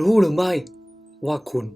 รู้หรือไม่ว่าคุณ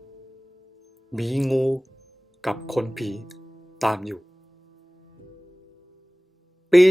มีงูกับคนผีตามอยู่ ปี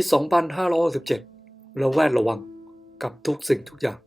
2517เราแวดระวังกับทุกสิ่งทุกอย่าง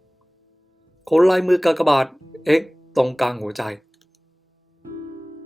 คนลายมือกากบาท X ตรงกลางหัวใจ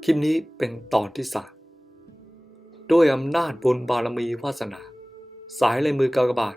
คลิปนี้เป็นตอนที่สามด้วยอำนาจบุญบารมีวาสนา สายลายมือกากบาท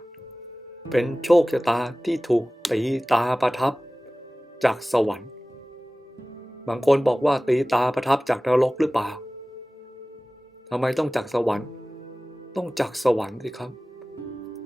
เป็นโชคชะตาที่ถูกตีตาประทับ จากสวรรค์ บางคนบอกว่าตีตาประทับจากนรกหรือเปล่าทำไมต้องจากสวรรค์ ต้องจากสวรรค์สิครับ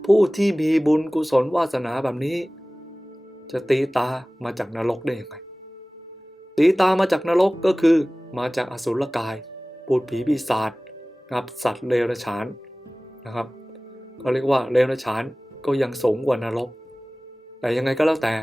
ผู้ที่มีบุญกุศลวาสนาแบบนี้ จะตีตามาจากนรกได้ยังไง ตีตามาจากนรกก็คือมาจากอสุรกาย ปูดผีปีศาจนะครับสัตว์เลวฉานนะครับเขาเรียกว่าเลวฉานก็ยังสูงกว่านรก แต่ยังไงก็แล้วแต่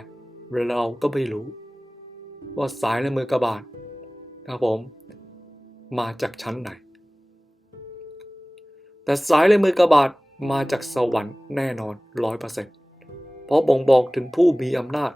เราก็ไม่รู้ ว่าสายและมือกระบาดนะครับผม มาจากชั้นไหน แต่สายและมือกระบาดมาจากสวรรค์แน่นอนร้อยเปอร์เซ็นต์เพราะบ่งบอกถึงผู้มีอำนาจ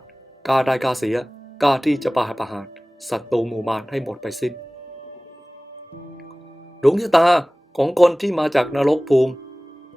กาได้กาเสียกาที่จะปราบประหารศัตรูหมู่มารให้หมดไปสิ้นดวงชะตาของคนที่มาจากนรกภูมิ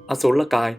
อสุรกาย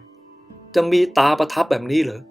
จะมีตาประทับแบบนี้เหรอ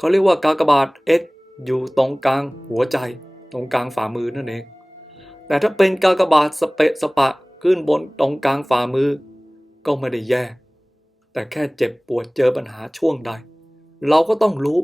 เขาเรียกว่ากากบาท X อยู่ตรงกลางหัวใจ ตรงกลางฝ่ามือนั่นเอง แต่ถ้าเป็นกากบาทสเปะสปะขึ้นบนตรงกลางฝ่ามือ ก็ไม่ได้แย่ แต่แค่เจ็บปวดเจอปัญหาช่วงใด เราก็ต้องรู้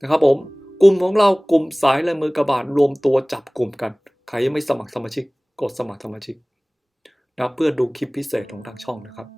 นะครับผมกลุ่มของเรากลุ่มสายและมือกระบาดรวมตัวจับกลุ่มกัน ใครยังไม่สมัครสมาชิก กดสมัครสมาชิกนะเพื่อดูคลิปพิเศษของทางช่องนะครับ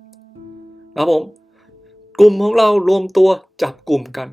นะครับผม กลุ่มของเรารวมตัวจับกลุ่มกัน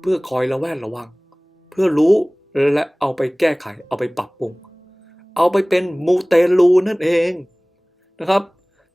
เพื่อคอยระแวดระวัง เพื่อรู้และเอาไปแก้ไข เอาไปปรับปรุง เอาไปเป็นมูเตลูนั่นเองนะครับ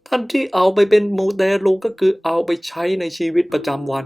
ท่านที่เอาไปเป็นมูเตลูก็คือเอาไปใช้ในชีวิตประจำวัน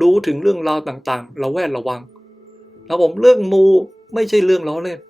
รู้ถึงเรื่องราวต่างๆ ระแวดระวังนะผมเรื่องมูไม่ใช่เรื่องล้อเล่น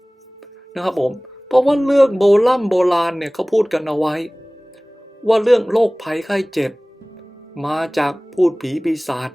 นะครับผมเพราะว่าเรื่องโบราณโบราณเนี่ยเขาพูดกันเอาไว้ ว่าเรื่องโรคภัยไข้เจ็บ มาจากพูดผีปีศาจ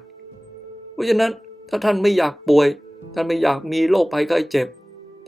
เพราะฉะนั้น ถ้าท่านไม่อยากป่วย ท่านไม่อยากมีโรคภัยไข้เจ็บ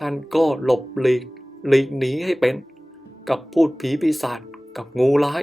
ท่านก็หลบหลีกหลีกหนีให้เป็น กับพูดผีปีศาจกับงูร้าย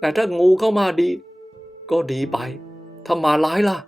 แต่ถ้างูเข้ามาดี ก็ดีไป ถ้ามาร้ายล่ะ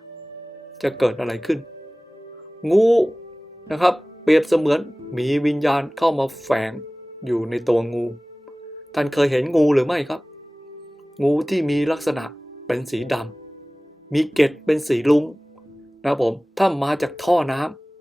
จะเกิดอะไรขึ้น งูนะครับ เปรียบเสมือนมีวิญญาณเข้ามาแฝงอยู่ในตัวงู ท่านเคยเห็นงูหรือไม่ครับ งูที่มีลักษณะเป็นสีดำมีเกล็ดเป็นสีลุง นะครับผมถ้ามาจากท่อน้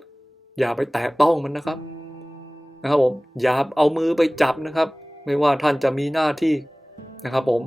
ำอย่าไปแตะต้องมันนะครับนะครับผมอย่าเอามือไปจับนะครับ ไม่ว่าท่านจะมีหน้าที่นะครับผม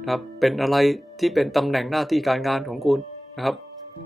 นะครับเป็นอะไรที่เป็นตำแหน่งหน้าที่การงานของคุณนะครับ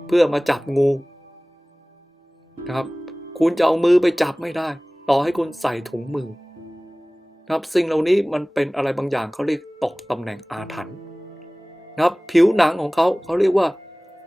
เพื่อมาจับงูนะครับ คุณจะเอามือไปจับไม่ได้ ต่อให้คุณใส่ถุงมือนะครับสิ่งเหล่านี้มันเป็นอะไรบางอย่างเขาเรียกตกตำแหน่งอาถรรพ์นะครับ ผิวหนังของเขาเขาเรียกว่า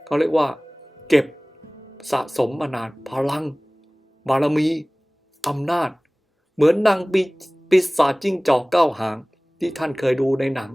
เขาเรียกว่า เก็บสะสมมานานพลัง บารมีอำนาจ เหมือนนางปีปีศาจจิ้งจอกเก้าหางที่ท่านเคยดูในหนัง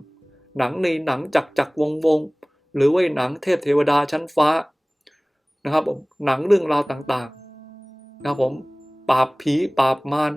หนังในหนังจักจักวงวง หรือว่าหนังเทพเทวดาชั้นฟ้านะครับผมหนังเรื่องราวต่างๆนะครับผมปราบผีปราบมาร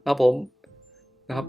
นะครับผมนะครับ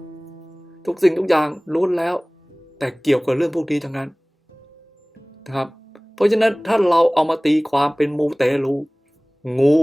ทุกสิ่งทุกอย่างล้วนแล้ว แต่เกี่ยวกับเรื่องพวกนี้ทั้งนั้นนะครับ เพราะฉะนั้นถ้าเราเอามาตีความเป็นมูเตลู งู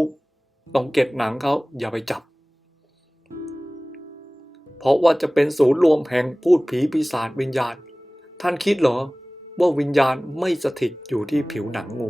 ต้องเก็บหนังเขาอย่าไปจับ เพราะว่าจะเป็นศูนย์รวมแห่งพูดผีปีศาจวิญญาณ ท่านคิดเหรอ ว่าวิญญาณไม่สถิตอยู่ที่ผิวหนังงู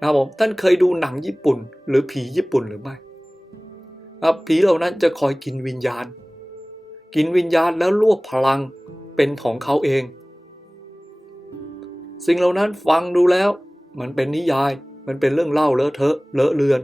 นะครับผมท่านเคยดูหนังญี่ปุ่น หรือผีญี่ปุ่นหรือไม่ครับผีเหล่านั้นจะคอยกินวิญญาณ กินวิญญาณแล้วรวบพลังเป็นของเขาเอง สิ่งเหล่านั้นฟังดูแล้ว มันเป็นนิยาย มันเป็นเรื่องเล่าเลอะเทอะเลอะเลือน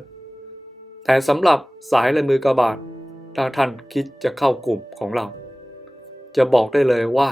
แต่สำหรับสายลายมือกระบาดถ้าท่านคิดจะเข้ากลุ่มของเรา จะบอกได้เลยว่า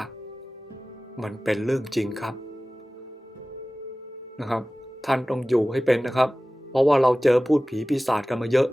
มันเป็นเรื่องจริงครับนะครับ ท่านต้องอยู่ให้เป็นนะครับ เพราะว่าเราเจอพูดผีปีศาจกันมาเยอะ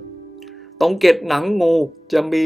ตรงเกตหนังงูจะมี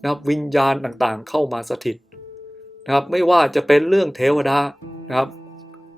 นะครับวิญญาณต่างๆ เข้ามาสถิตนะครับ ไม่ว่าจะเป็นเรื่องเทวดานะครับ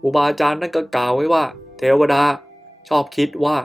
อุบาอาจารย์นั่นก็กล่าวไว้ว่า เทวดาชอบคิดว่า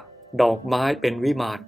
ดอกไม้เป็นวิมาน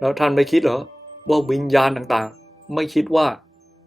แล้วท่านไม่คิดเหรอว่าวิญญาณต่างๆ ไม่คิดว่า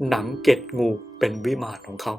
หนังเกล็ดงูเป็นวิมานของเขา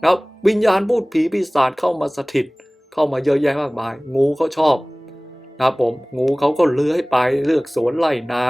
แล้ววิญญาณพูดผีปีศาจเข้ามาสถิต เข้ามาเยอะแยะมากมาย งูเขาชอบนะครับผมงูเขาก็เลื้อยไปเลือกสวนไร่นา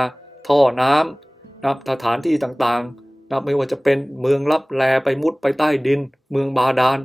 ท่อน้ำนับสถานที่ต่างๆ นะครับไม่ว่าจะเป็นเมืองลับแลไปมุดไปใต้ดิน เมืองบาดาล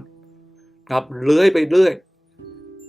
นะครับเลื้อยไปเรื่อย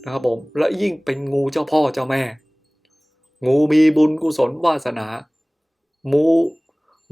นะครับผมและยิ่งเป็นงูเจ้าพ่อเจ้าแม่ งูมีบุญกุศลวาสนางู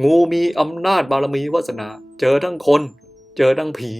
งูมีอำนาจบารมีวาสนา เจอทั้งคน เจอทั้งผี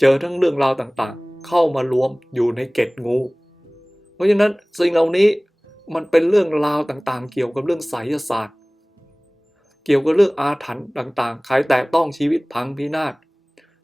เจอทั้งเรื่องราวต่างๆ เข้ามารวมอยู่ในเกล็ดงู เพราะฉะนั้นสิ่งเหล่านี้มันเป็นเรื่องราวต่างๆ เกี่ยวกับเรื่องไสยศาสตร์ เกี่ยวกับเรื่องอาถรรพ์ต่างๆ ใครแตะต้องชีวิตพังพินาศ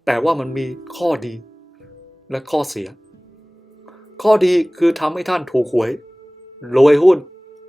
แต่ว่ามันมีข้อดีและข้อเสีย ข้อดีคือทำให้ท่านถูกหวยรวยหุ้น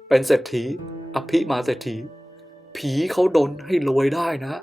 เป็นเศรษฐี อภิมาเศรษฐี ผีเขาดนให้รวยได้นะ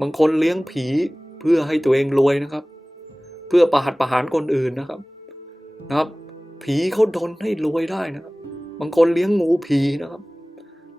บางคนเลี้ยงผีเพื่อให้ตัวเองรวยนะครับ เพื่อประหัตประหารคนอื่นนะครับ นะครับ ผีเขาดนให้รวยได้นะครับ บางคนเลี้ยงงูผีนะครับ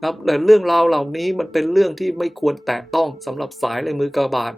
นะครับแต่เรื่องราวเหล่านี้มันเป็นเรื่องที่ไม่ควรแตะต้องสำหรับสายลายมือกระบาด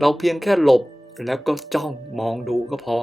เราเพียงแค่หลบแล้วก็จ้องมองดูก็พอ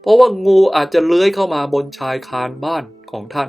เพราะว่างูอาจจะเลื้อยเข้ามาบนชายคานบ้านของท่าน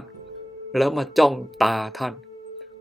แล้วมาจ้องตาท่าน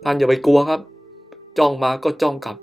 ท่านอย่าไปกลัวครับ จ้องมาก็จ้องกลับ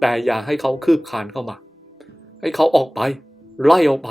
แต่อย่าให้เขาคืบคานเข้ามา ให้เขาออกไป ไล่ออกไป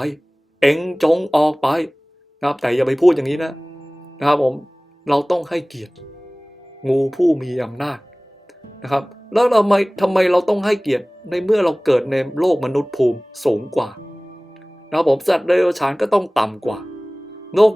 เอ็งจงออกไปนะครับแต่อย่าไปพูดอย่างนี้นะ นะครับผมเราต้องให้เกียรติ งูผู้มีอำนาจนะครับ แล้วเราไม่ทำไมเราต้องให้เกียรติในเมื่อเราเกิดในโลกมนุษย์ภูมิสูงกว่านะครับผมสัตว์เดรัจฉานก็ต้องต่ำกว่า โลก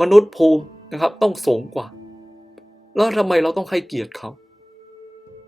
มนุษย์ภูมินะครับ ต้องสูงกว่า แล้วทำไมเราต้องให้เกียรติเขา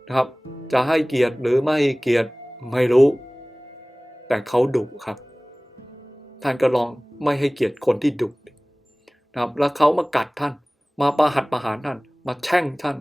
นะครับ จะให้เกียรติหรือไม่เกียรติไม่รู้ แต่เขาดุครับ ท่านก็ลองไม่ให้เกียรติคนที่ดุนะครับ แล้วเขามากัดท่าน มาประหัตประหารท่าน มาแช่งท่าน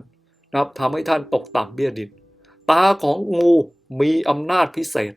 นะครับทำให้ท่านตกต่ำเบี้ยดิน ตาของงูมีอำนาจพิเศษ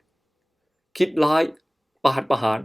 คิดร้ายประหัตประหาร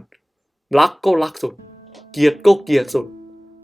รักก็รักสุด เกลียดก็เกลียดสุด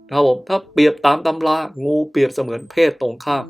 นะครับผมถ้าเปรียบตามตำรางูเปรียบเสมือนเพศตรงข้าม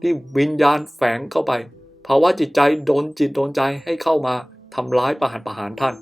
ที่วิญญาณแฝงเข้าไปภาวะจิตใจโดนจิตโดนใจให้เข้ามาทำร้ายประหารประหารท่าน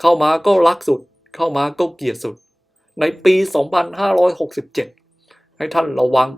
เข้ามาก็รักสุด เข้ามาก็เกลียดสุด ในปี 2567 ให้ท่านระวัง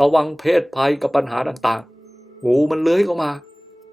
ระวังเพศภัยกับปัญหาต่างๆ งูมันเลื้อยเข้ามา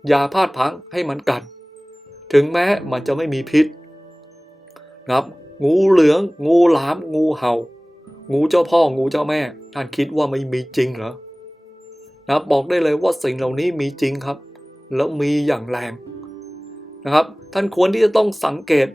อย่าพลาดพังให้มันกัด ถึงแม้มันจะไม่มีพิษนะครับ งูเหลือง งูหลาม งูเห่า งูเจ้าพ่อ งูเจ้าแม่ ท่านคิดว่าไม่มีจริงเหรอนะครับบอกได้เลยว่าสิ่งเหล่านี้มีจริงครับ แล้วมีอย่างแรงนะครับ ท่านควรที่จะต้องสังเกต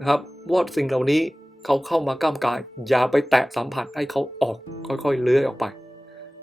นะครับว่าสิ่งเหล่านี้เขาเข้ามาก้ามกาย อย่าไปแตะสัมผัสให้เขาออกค่อยๆเลื้อยออกไป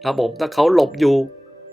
นะครับผมถ้าเขาหลบอยู่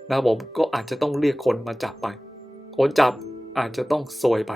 นะครับผมก็อาจจะต้องเรียกคนมาจับไป คนจับอาจจะต้องซวยไป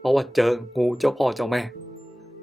เพราะว่าเจองูเจ้าพ่อเจ้าแม่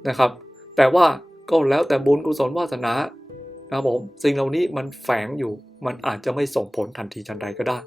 นะครับ แต่ว่าก็แล้วแต่บุญกุศลวาสนานะครับผมสิ่งเหล่านี้มันแฝงอยู่มันอาจจะไม่ส่งผลทันทีทันใดก็ได้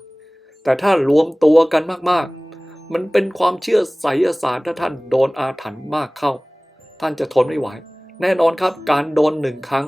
แต่ถ้ารวมตัวกันมากๆ มันเป็นความเชื่อไสยศาสตร์ถ้าท่านโดนอาถรรพ์มากเข้า ท่านจะทนไม่ไหว แน่นอนครับการโดนหนึ่งครั้ง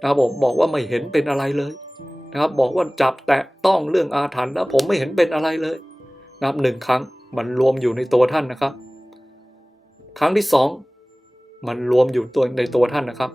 นะครับผมบอกว่าไม่เห็นเป็นอะไรเลยนะครับบอกว่าจับแตะต้องเรื่องอาถรรพ์แล้วผมไม่เห็นเป็นอะไรเลยนะครับหนึ่งครั้งมันรวมอยู่ในตัวท่านนะครับ ครั้งที่สองมันรวมอยู่ตัวในตัวท่านนะครับ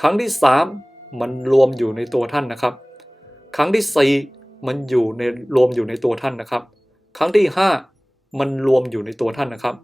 ครั้งที่สามมันรวมอยู่ในตัวท่านนะครับ ครั้งที่สี่มันอยู่ในรวมอยู่ในตัวท่านนะครับ ครั้งที่ห้ามันรวมอยู่ในตัวท่านนะครับ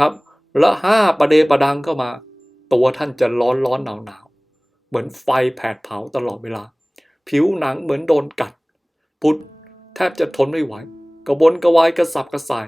ครับ และห้าประเดประดังเข้ามา ตัวท่านจะร้อนร้อนหนาวหนาว เหมือนไฟแผดเผาตลอดเวลา ผิวหนังเหมือนโดนกัด พุดแทบจะทนไม่ไหว กระบนกระวายกระสับกระส่าย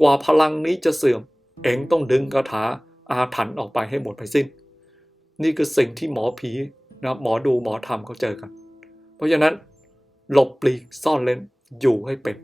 กว่าพลังนี้จะเสื่อม เองต้องดึงคาถาอาถรรพ์ออกไปให้หมดไปสิ้น นี่คือสิ่งที่หมอผีนะหมอดูหมอธรรมเขาเจอกัน เพราะฉะนั้นหลบปลีกซ่อนเลนอยู่ให้เป็น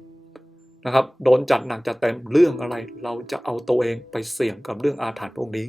นะครับโดนจัดหนักจัดเต็มเรื่องอะไร เราจะเอาตัวเองไปเสี่ยงกับเรื่องอาถรรพ์พวกนี้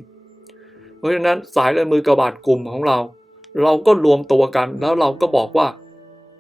เพราะฉะนั้นสายเลยมือกระบาดกลุ่มของเรา เราก็รวมตัวกันแล้วเราก็บอกว่า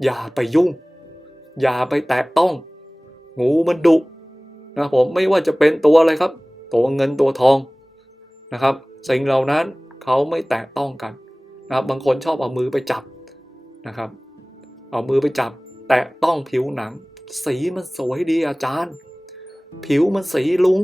อย่าไปยุ่ง อย่าไปแตะต้อง งูมันดุนะผมไม่ว่าจะเป็นตัวอะไรครับ ตัวเงินตัวทองนะครับ สิ่งเหล่านั้นเขาไม่แตะต้องกันนะครับบางคนชอบเอามือไปจับนะครับ เอามือไปจับ แตะต้องผิวหนัง สีมันสวยดีอาจารย์ ผิวมันสีลุง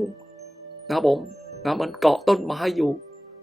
นะครับผมนะมันเกาะต้นไม้อยู่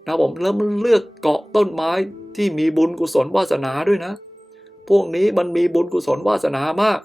นะครับผมแล้วมันเลือกเกาะต้นไม้ ที่มีบุญกุศลวาสนาด้วยนะ พวกนี้มันมีบุญกุศลวาสนามาก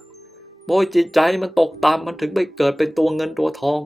โดยจิตใจมันตกต่ำมันถึงไปเกิดเป็นตัวเงินตัวทอง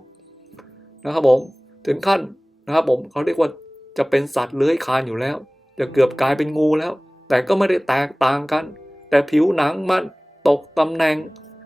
นะครับผมถึงขั้นนะครับผมเขาเรียกว่าจะเป็นสัตว์เลื้อยคลานอยู่แล้ว จะเกือบกลายเป็นงูแล้ว แต่ก็ไม่ได้แตกต่างกัน แต่ผิวหนังมันตกตำแหน่ง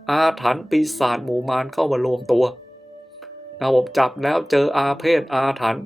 อาถรรพ์ปีศาจหมู่มารเข้ามารวมตัวนะครับผมจับแล้วเจออาเพศอาถรรพ์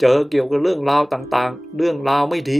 เจอเกี่ยวกับเรื่องราวต่างๆ เรื่องราวไม่ดี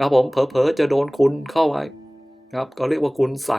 นะครับผมเผลอๆจะโดนคุณเข้าไว้นะครับก็เรียกว่าคุณใส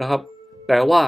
นะครับ แต่ว่า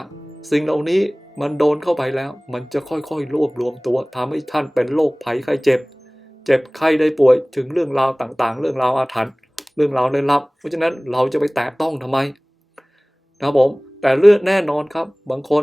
สิ่งเหล่านี้มันโดนเข้าไปแล้ว มันจะค่อยๆรวบรวมตัวทำให้ท่านเป็นโรคภัยไข้เจ็บ เจ็บไข้ได้ป่วยถึงเรื่องราวต่างๆ เรื่องราวอาถรรพ์เรื่องราวเล่นลับ เพราะฉะนั้นเราจะไปแตะต้องทำไมนะครับผมแต่เรื่องแน่นอนครับ บางคน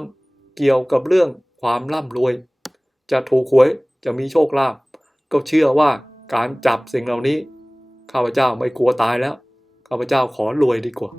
เกี่ยวกับเรื่องความร่ำรวย จะถูกหวยจะมีโชคลาภก็เชื่อว่าการจับสิ่งเหล่านี้ ข้าพเจ้าไม่กลัวตายแล้ว ข้าพเจ้าขอรวยดีกว่า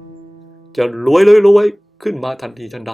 จะรวยเลยรวยขึ้นมาทันทีทันใด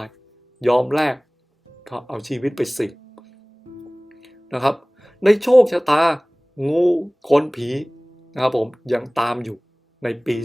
ยอมแลกเอาชีวิตไปสินะครับ ในโชคชะตา งูคนผีนะครับผมยังตามอยู่ในปี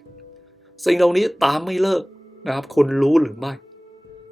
2517 สิ่งเหล่านี้ตามไม่เลิกนะครับ คุณรู้หรือไม่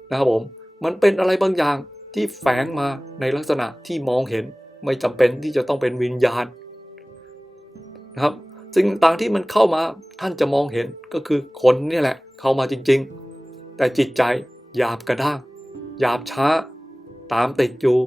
นะครับผม มันเป็นอะไรบางอย่างที่แฝงมาในลักษณะที่มองเห็น ไม่จำเป็นที่จะต้องเป็นวิญญาณ นะครับสิ่งต่างๆที่มันเข้ามาท่านจะมองเห็นก็คือคนนี่แหละเข้ามาจริง ๆ แต่จิตใจหยาบกระด้างหยาบช้า ตามติดอยู่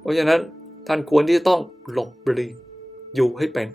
เพราะฉะนั้นท่านควรที่จะต้องหลบหลีกอยู่ให้เป็น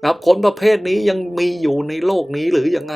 นะครับคนประเภทนี้ยังมีอยู่ในโลกนี้หรือยังไง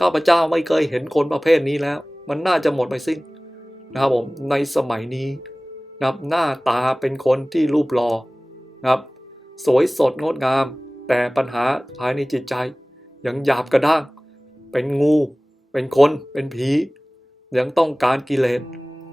ข้าพเจ้าไม่เคยเห็นคนประเภทนี้แล้ว มันน่าจะหมดไปสิ้นนะครับผมในสมัยนี้นะครับหน้าตาเป็นคนที่รูปหลอ่อนะครับ สวยสดงดงาม แต่ปัญหาภายในจิตใจ ยังหยาบกระด้าง เป็นงู เป็นคน เป็นผี ยังต้องการกิเลส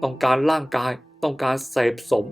ต้องการร่างกาย ต้องการเสพสม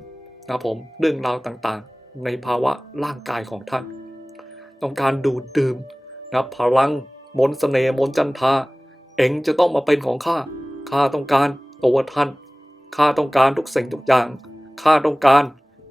นะครับผมเรื่องราวต่างๆ ในภาวะร่างกายของท่าน ต้องการดูดดื่มนะพลังมนต์เสน่ห์มนจันทา เองจะต้องมาเป็นของข้า ข้าต้องการตัวท่าน ข้าต้องการทุกสิ่งทุกอย่าง ข้าต้องการ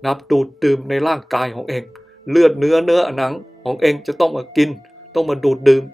นับดูดดื่มในร่างกายของเอง เลือดเนื้อเนื้อหนัง ของเองจะต้องมากิน ต้องมาดูดดื่ม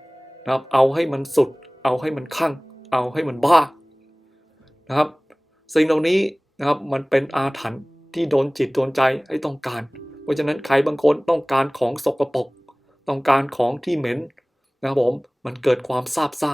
นะครับ เอาให้มันสุด เอาให้มันคั่ง เอาให้มันบ้านะครับ สิ่งเหล่านี้นะครับมันเป็นอาถรรพ์ที่โดนจิตโดนใจให้ต้องการ เพราะฉะนั้นใครบางคนต้องการของสกปรกต้องการของที่เหม็นนะครับผมมันเกิดความซาบซ่า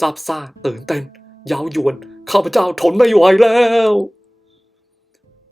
ซาบซ่าตื่นเต้นเย้ายวนข้าพเจ้าทนไม่ไหวแล้ว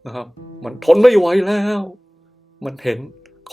นะครับ มันทนไม่ไหวแล้ว มันเห็น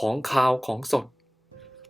ของคาวของสด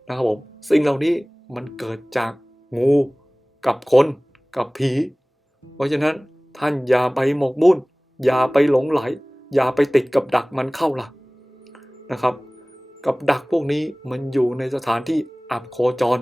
นะครับผมสิ่งเหล่านี้มันเกิดจากงูกับคนกับผี เพราะฉะนั้นท่านอย่าไปหมกมุ่น อย่าไปหลงไหล อย่าไปติดกับดักมันเข้าล่ะนะครับ กับดักพวกนี้มันอยู่ในสถานที่อับโคจร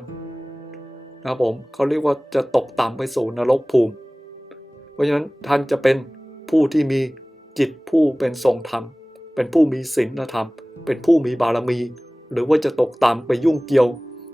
นะครับผมเขาเรียกว่าจะตกต่ำไปสู่นรกภูมิ เพราะฉะนั้นท่านจะเป็นผู้ที่มีจิตผู้เป็นทรงธรรม เป็นผู้มีศีลธรรม เป็นผู้มีบารมี หรือว่าจะตกต่ำไปยุ่งเกี่ยว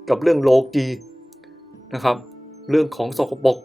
กับเรื่องโลกีนะครับ เรื่องของสกปรก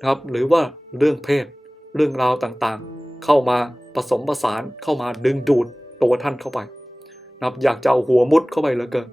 นะครับ หรือว่าเรื่องเพศ เรื่องราวต่างๆ เข้ามาผสมผสานเข้ามาดึงดูดตัวท่านเข้าไปนะครับอยากจะเอาหัวมุดเข้าไปเหลือเกิน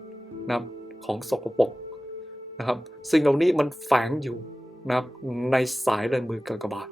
นะครับของสกปรกนะครับ สิ่งเหล่านี้มันแฝงอยู่นะครับในสายลายมือกากบาท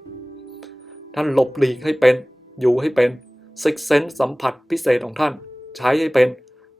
ท่านหลบหลีกให้เป็นอยู่ให้เป็นซิกเซนสัมผัสพิเศษของท่าน ใช้ให้เป็น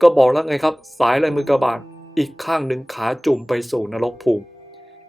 ก็บอกแล้วไงครับ สายลายมือกระบาดอีกข้างหนึ่งขาจุ่มไปสู่นรกภูมิ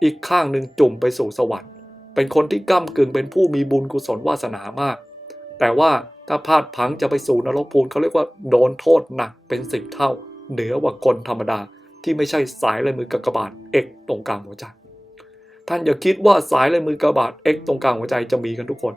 อีกข้างหนึ่งจุ่มไปสู่สวรรค์ เป็นคนที่ก้ากึ่งเป็นผู้มีบุญกุศลวาสนามาก แต่ว่าถ้าพลาดพลังจะไปสู่นรกภูมิเขาเรียกว่าโดนโทษหนักเป็นสิบเท่า เหนือกว่าคนธรรมดาที่ไม่ใช่สายลายมือกากบาทเอกตรงกลางหัวใจ ท่านอย่าคิดว่าสายลายมือกากบาทเอกตรงกลางหัวใจจะมีกันทุกคน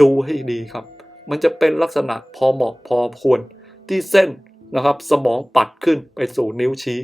ดูให้ดีครับ มันจะเป็นลักษณะพอเหมาะพอควรที่เส้น นะครับสมองปัดขึ้นไปสู่นิ้วชี้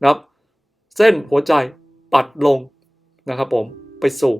นะครับ เส้นหัวใจปัดลงนะครับผมไปสู่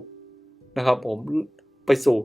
นะครับผมไปสู่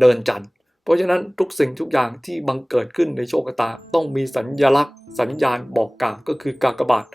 เดินจันทร์เพราะฉะนั้นทุกสิ่งทุกอย่างที่บังเกิดขึ้นในโชคชะตาต้องมีสัญญลักษณ์ สัญญาณบอกกล่าวก็คือกากบาท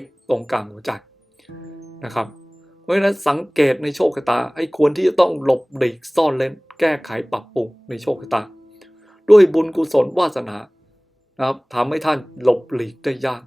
X ตรงกลางหัวใจนะครับ เพราะฉะนั้นสังเกตในโชคชะตาให้ควรที่จะต้องหลบหลีกซ่อนเล่นแก้ไขปรับปรุงในโชคชะตา ด้วยบุญกุศลวาสนา นะครับทำให้ท่านหลบหลีกได้ยาก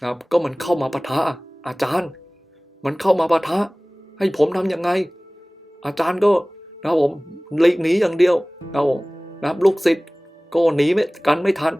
นะครับ ก็มันเข้ามาปะทะอาจารย์ มันเข้ามาปะทะ ให้ผมทำยังไง อาจารย์ก็นะครับผมหลีกหนีอย่างเดียวนะครับผมนะครับลูกศิษย์ก็หนีไม่กันไม่ทัน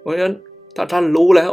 เพราะฉะนั้นถ้าท่านรู้แล้ว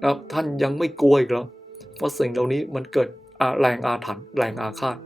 นะครับท่านยังไม่กลัวอีกเหรอว่าสิ่งเหล่านี้มันเกิดแรงอาถรรพ์แรงอาฆาต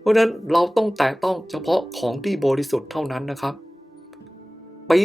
เพราะฉะนั้นเราต้องแตะต้องเฉพาะของที่บริสุทธิ์เท่านั้นนะครับ ปี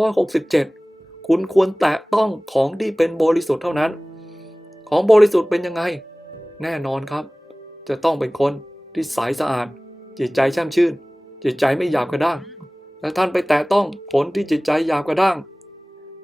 2567 คุณควรแตะต้องของที่เป็นบริสุทธิ์เท่านั้น ของบริสุทธิ์เป็นยังไง แน่นอนครับ จะต้องเป็นคนที่ใสสะอาด จิตใจแช่มชื่น จิตใจไม่หยาบกระด้างและท่านไปแตะต้องคนที่จิตใจหยาบกระด้าง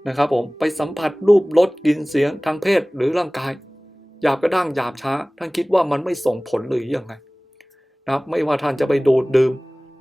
นะครับผมไปสัมผัสรูปรสกลิ่นเสียงทางเพศหรือร่างกายหยาบกระด้างหยาบช้า ท่านคิดว่ามันไม่ส่งผลหรือยังไงนะครับไม่ว่าท่านจะไปดูดดื่ม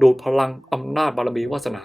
ดูดพลังอำนาจบารมีวาสนา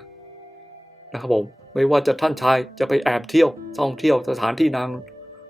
นะครับผมไม่ว่าจะท่านชายจะไปแอบเที่ยวท่องเที่ยวสถานที่นาง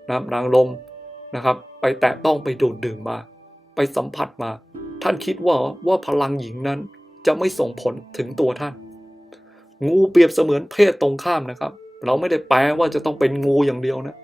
นะนางลมนะครับ ไปแตะต้องไปดูดดื่มมา ไปสัมผัสมา ท่านคิดว่าว่าพลังหญิงนั้นจะไม่ส่งผลถึงตัวท่าน งูเปรียบเสมือนเพศตรงข้ามนะครับ เราไม่ได้แปลว่าจะต้องเป็นงูอย่างเดียวนะ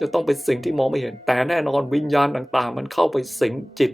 จะต้องเป็นสิ่งที่มองไม่เห็น แต่แน่นอนวิญญาณต่างๆ มันเข้าไปสิงจิต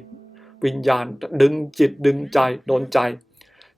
วิญญาณดึงจิตดึงใจโดนใจ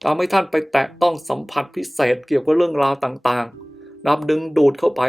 ทำให้ท่านไปแตะต้องสัมผัสพิเศษเกี่ยวกับเรื่องราวต่างๆนับดึงดูดเข้าไป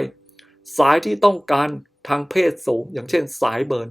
สายที่ต้องการทางเพศสูง อย่างเช่นสายเบิร์น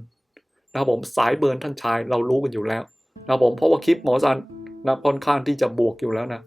นะครับผมสายเบิร์นท่านชายเรารู้กันอยู่แล้วนะครับผมเพราะว่าคลิปหมอซันนะค่อนข้างที่จะบวกอยู่แล้วนะ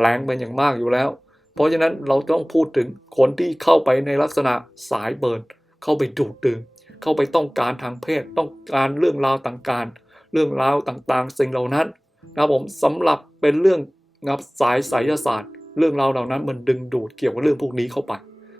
แรงเป็นอย่างมากอยู่แล้ว เพราะฉะนั้นเราต้องพูดถึงคนที่เข้าไปในลักษณะสายเบิร์นเข้าไปดูดดื่มเข้าไปต้องการทางเพศ ต้องการเรื่องราวต่างๆเรื่องราวต่างๆ สิ่งเหล่านั้นนะครับผมสำหรับเป็นเรื่อง นะครับสายไสยศาสตร์ เรื่องราวเหล่านั้นมันดึงดูดเกี่ยวกับเรื่องพวกนี้เข้าไป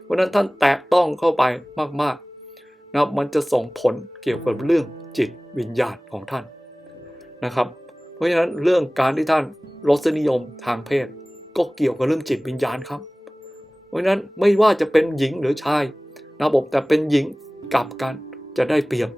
เพราะนั้นท่านแตะต้องเข้าไปมากๆนะครับมันจะส่งผลเกี่ยวกับเรื่องจิตวิญญาณของท่านนะครับ เพราะฉะนั้นเรื่องการที่ท่านรสนิยมทางเพศ ก็เกี่ยวกับเรื่องจิตวิญญาณครับ เพราะฉะนั้นไม่ว่าจะเป็นหญิงหรือชายนะผมแต่เป็นหญิงกลับกันจะได้เปรียบ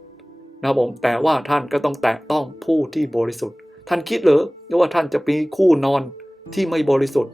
นะผมแต่ว่าท่านก็ต้องแตะต้องผู้ที่บริสุทธิ์ ท่านคิดเหรือว่าท่านจะมีคู่นอน ที่ไม่บริสุทธิ์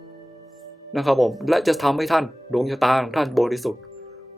นะครับผมและจะทำให้ท่านดวงชะตาของท่านบริสุทธิ์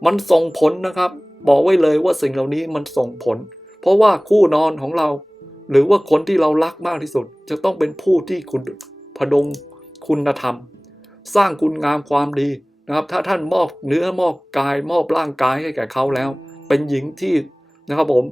มันส่งผลนะครับ บอกไว้เลยว่าสิ่งเหล่านี้มันส่งผล เพราะว่าคู่นอนของเรา หรือว่าคนที่เรารักมากที่สุด จะต้องเป็นผู้ที่คุณพดงคุณธรรม สร้างคุณงามความดีนะครับ ถ้าท่านมอบเนื้อมอบกายมอบร่างกายให้แก่เขาแล้ว เป็นหญิงที่นะครับผม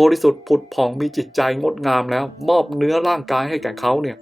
บริสุทธิ์ผุดผ่องมีจิตใจงดงามแล้ว มอบเนื้อร่างกายให้แก่เขาเนี่ย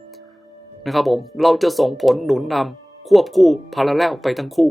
นะครับผมเราจะส่งผลหนุนนำควบคู่พาราแลลไปทั้งคู่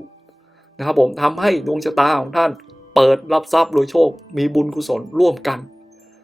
นะครับผมทำให้ดวงชะตาของท่านเปิดรับทรัพย์โดยโชค มีบุญกุศลร่วมกัน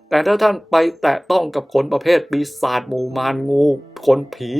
แต่ถ้าท่านไปแตะต้องกับคนประเภทปีศาจหมู่มารงู คนผี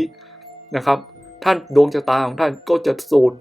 นะครับ ท่านดวงชะตาของท่านก็จะสูด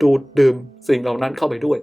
ดูดดื่มสิ่งเหล่านั้นเข้าไปด้วย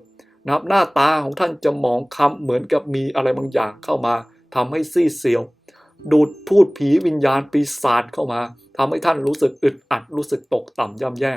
นะครับหน้าตาของท่านจะมองค้ำเหมือนกับมีอะไรบางอย่างเข้ามาทำให้ซีเซียว ดูดพูดผีวิญญาณปีศาจเข้ามาทำให้ท่านรู้สึกอึดอัดรู้สึกตกต่ำย่ำแย่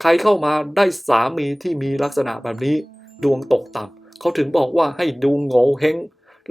ใครเข้ามาได้สามีที่มีลักษณะแบบนี้ ดวงตกต่ำเขาถึงบอกว่าให้ดูโง่เฮง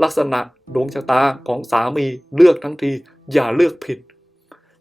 ลักษณะดวงชะตาของสามีเลือกทั้งที อย่าเลือกผิด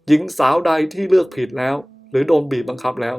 หญิงสาวใดที่เลือกผิดแล้ว หรือโดนบีบบังคับแล้ว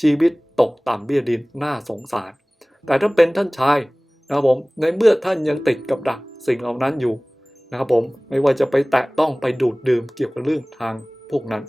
ชีวิตตกต่ำเบี้ยดินน่าสงสาร แต่ถ้าเป็นท่านชายนะผมในเมื่อท่านยังติดกับดักสิ่งเหล่านั้นอยู่ นะครับผมไม่ว่าจะไปแตะต้องไปดูดดื่มเกี่ยวกับเรื่องทางพวกนั้น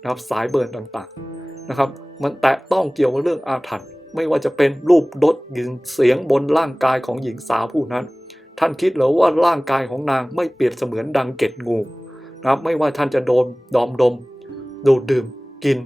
นะครับสายเบิร์นต่างๆนะครับ มันแตะต้องเกี่ยวกับเรื่องอาถรรพ์ไม่ว่าจะเป็นรูปดดยินเสียงบนร่างกายของหญิงสาวผู้นั้น ท่านคิดหรือว่าร่างกายของนางไม่เปรียบเสมือนดังเกตงูนะครับไม่ว่าท่านจะโดนดอมดม ดูดดื่มกิน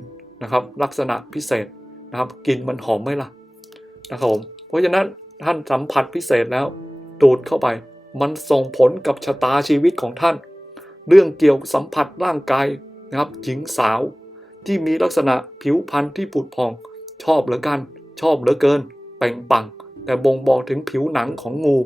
นะครับลักษณะพิเศษนะครับกินมันหอมไหมล่ะนะครับผมเพราะฉะนั้นท่านสัมผัสพิเศษแล้วดูดเข้าไป มันส่งผลกับชะตาชีวิตของท่าน เรื่องเกี่ยวสัมผัสร่างกายนะครับหญิงสาวที่มีลักษณะผิวพรรณที่ผุดพอง ชอบเหลือกัน ชอบเหลือเกินเป่งปัง แต่บ่งบอกถึงผิวหนังของงู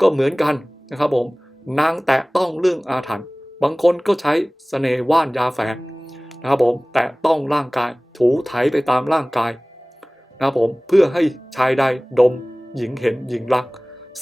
ก็เหมือนกันนะครับผมนางแตะต้องเรื่องอาถรรพ์บางคนก็ใช้เสน่ห์ว่านยาแฝดนะครับผมแตะต้องร่างกายถูไถไปตามร่างกายนะครับผมเพื่อให้ชายใดดมหญิงเห็นหญิงรัก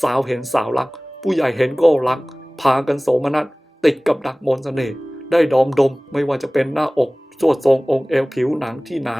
สาวเห็นสาวรัก ผู้ใหญ่เห็นก็รักพากันโสมนัสติดกับดักมนต์เสน่ห์ได้ดอมดมไม่ว่าจะเป็นหน้าอกสวดทรงองค์เอวผิวหนังที่หนา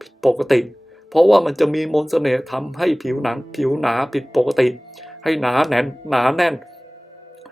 ผิดปกติ เพราะว่ามันจะมีมนต์เสน่ห์ทำให้ผิวหนังผิวหนาผิดปกติ ให้หนาแน่นหนาแน่น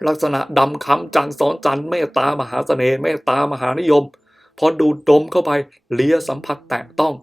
ลักษณะดำค้ำจันทร์ซ้อนจันทร์เมตตามหาเสน่ห์เมตตามหานิยม พอดูดดมเข้าไปเลียสัมผัสแตะต้อง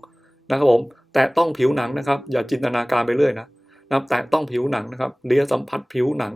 นะครับผมแตะต้องผิวหนังนะครับ อย่าจินตนาการไปเรื่อยนะนะแตะต้องผิวหนังนะครับเลียสัมผัสผิวหนัง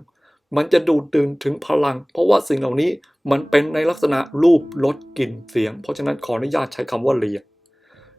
มันจะดูดดึงถึงพลัง เพราะว่าสิ่งเหล่านี้มันเป็นในลักษณะรูปรสกลิ่นเสียง เพราะฉะนั้นขออนุญาตใช้คำว่าเลีย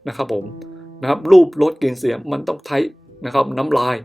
นะครับผมนะครับรูปรสกลิ่นเสียงมันต้องใช้นะครับน้ำลาย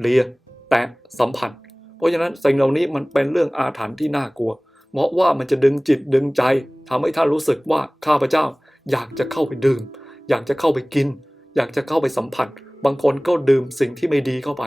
เลียแตะสัมผัส เพราะฉะนั้นสิ่งเหล่านี้มันเป็นเรื่องอาถรรพ์ที่น่ากลัว เพราะว่ามันจะดึงจิตดึงใจทำให้ท่านรู้สึกว่าข้าพเจ้า อยากจะเข้าไปดื่ม อยากจะเข้าไปกิน อยากจะเข้าไปสัมผัส บางคนก็ดื่มสิ่งที่ไม่ดีเข้าไป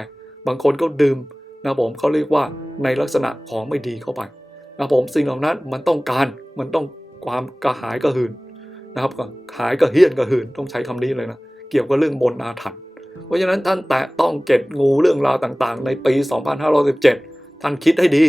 บางคนก็ดื่ม นะผมเขาเรียกว่าในลักษณะของไม่ดีเข้าไปนะผมสิ่งเหล่านั้นมันต้องการมันต้องความกระหายกระหืนนะครับก็หายกระเฮี้ยนกระหืนต้องใช้คำนี้เลยนะเกี่ยวกับเรื่องบนอาถรรพ์เพราะฉะนั้นท่านแตะต้องเก็บงูเรื่องราวต่างๆ ในปี 2517 ท่านคิดให้ดี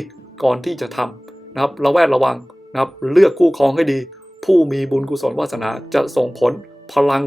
ก่อนที่จะทำนะครับระแวดระวังนะครับเลือกคู่ครองให้ดี ผู้มีบุญกุศลวาสนาจะส่งผลพลัง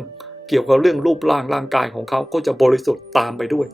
เกี่ยวกับเรื่องรูปร่างร่างกายของเขาก็จะบริสุทธิ์ตามไปด้วย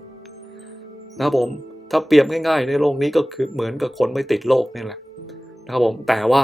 นะครับผม ถ้าเปรียบง่ายๆ ในโลกนี้ก็คือเหมือนกับคนไม่ติดโลกนี่แหละนะครับผมแต่ว่า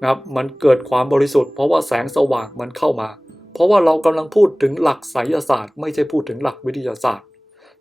นะครับมันเกิดความบริสุทธิ์ เพราะว่าแสงสว่างมันเข้ามา เพราะว่าเรากำลังพูดถึงหลักไสยศาสตร์ ไม่ใช่พูดถึงหลักวิทยาศาสตร์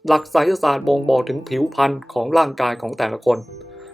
หลักไสยศาสตร์บ่งบอกถึงผิวพรรณของร่างกายของแต่ละคน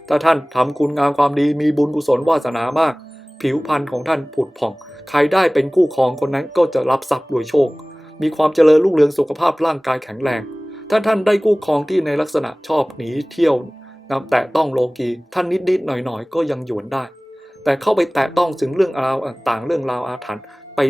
ถ้าท่านทำคุณงามความดีมีบุญกุศลวาสนามาก ผิวพรรณของท่านผุดผ่อง ใครได้เป็นคู่ครองคนนั้นก็จะรับทรัพย์รวยโชค มีความเจริญรุ่งเรืองสุขภาพร่างกายแข็งแรง ถ้าท่านได้คู่ครองที่ในลักษณะชอบหนีเที่ยวนะแตะต้องโลกีท่านนิดๆหน่อยๆ ก็ยังหยวนได้ แต่เข้าไปแตะต้องถึงเรื่องราวต่างเรื่องราวอาถรรพ์ไป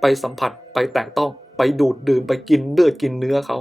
ไปสัมผัสไปแตะต้องไปดูดดื่มไปกินเลือดกินเนื้อเขา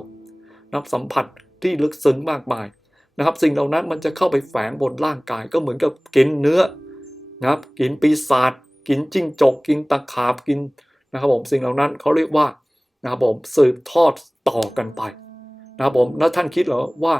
นับสัมผัสที่ลึกซึ้งมากมายนะครับ สิ่งเหล่านั้นมันจะเข้าไปแฝงบนร่างกายก็เหมือนกับกินเนื้อนะครับ กินปีศาจกินจิ้งจก กินตะขาบกินนะครับผมสิ่งเหล่านั้นเขาเรียกว่านะครับผมสืบทอดต่อกันไป นะครับผมแล้วท่านคิดเหรอว่า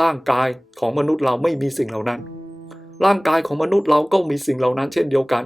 ร่างกายของมนุษย์เราไม่มีสิ่งเหล่านั้น ร่างกายของมนุษย์เราก็มีสิ่งเหล่านั้น เช่นเดียวกัน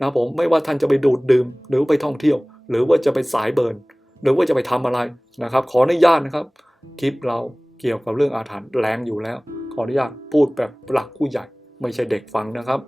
นะผมไม่ว่าท่านจะไปดูดดื่ม หรือไปท่องเที่ยว หรือว่าจะไปสายเบิร์นหรือว่าจะไปทำอะไรนะครับ ขออนุญาตนะครับคลิปเราเกี่ยวกับเรื่องอาถรรพ์แรงอยู่แล้ว ขออนุญาตพูดแบบหลักผู้ใหญ่ไม่ใช่เด็กฟังนะครับ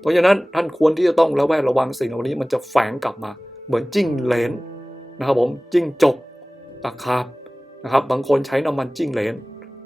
เพราะฉะนั้นท่านควรที่จะต้องระแวดระวังสิ่งเหล่านี้มันจะแฝงกลับมา เหมือนจิ้งเหลนนะครับผมจิ้งจกตะขาบ นะครับ บางคนใช้น้ำมันจิ้งเหลน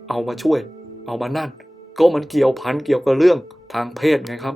เอามาช่วย เอามานั่น ก็มันเกี่ยวพันเกี่ยวกับเรื่องทางเพศไงครับ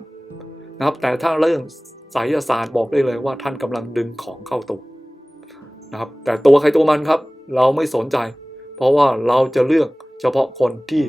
นะครับ แต่ถ้าเรื่องไสยศาสตร์บอกได้เลยว่าท่านกำลังดึงของเข้าตัวนะครับ แต่ตัวใครตัวมันครับ เราไม่สนใจ เพราะว่าเราจะเลือกเฉพาะคนที่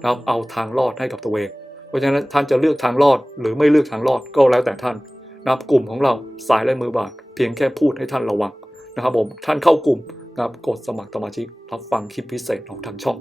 นะครับเอาทางรอดให้กับตัวเอง เพราะฉะนั้นท่านจะเลือกทางรอดหรือไม่เลือกทางรอดก็แล้วแต่ท่านนะครับกลุ่มของเราสายและมือบาทเพียงแค่พูดให้ท่านระวังนะครับผมท่านเข้ากลุ่ม นะครับกดสมัครสมาชิกรับฟังคลิปพิเศษของทางช่อง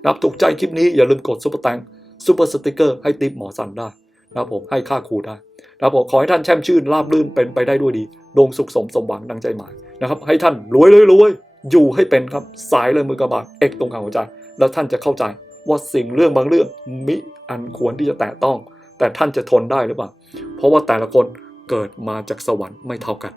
นะครับถูกใจคลิปนี้อย่าลืมกดซุปเปอร์แตงซุปเปอร์สติกเกอร์ให้ติปหมอสันได้นะครับผมให้ค่าครูได้นะครับผมขอให้ท่านแช่มชื่นราบรื่นเป็นไปได้ด้วยดีด่งสุขสมสมหวังดังใจหมายนะครับให้ท่านรวยเลยรวยอยู่ให้เป็นครับสายเลยมือกระบาดเอกตรงกลางหัวใจ แล้วท่านจะเข้าใจว่าสิ่งเรื่องบางเรื่องมิอันควรที่จะแตะต้อง แต่ท่านจะทนได้หรือเปล่า เพราะว่าแต่ละคนเกิดมาจากสวรรค์ไม่เท่ากัน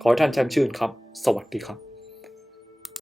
ขอให้ท่านแช่มชื่นครับ สวัสดีครับ